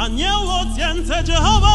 anioło cięce Jehovah.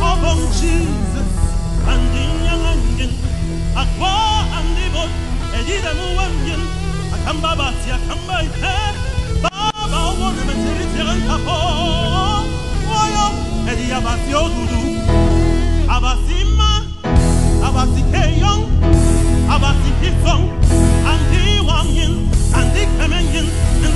Obong Jesus, andin yang angin, akwa andibot, edida mu angin, akamba akamba ite, baba wone metiri.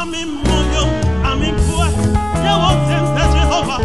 Ami moyo, ami kuwa, yewo tense Jehovah.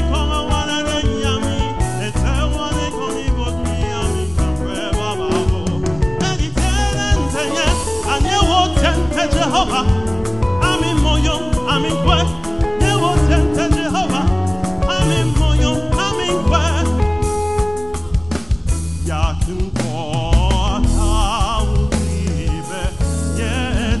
Oh, how we be, yet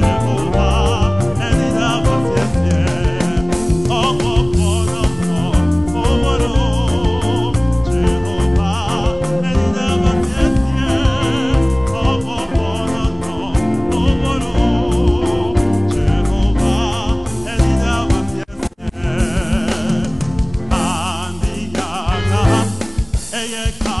जय का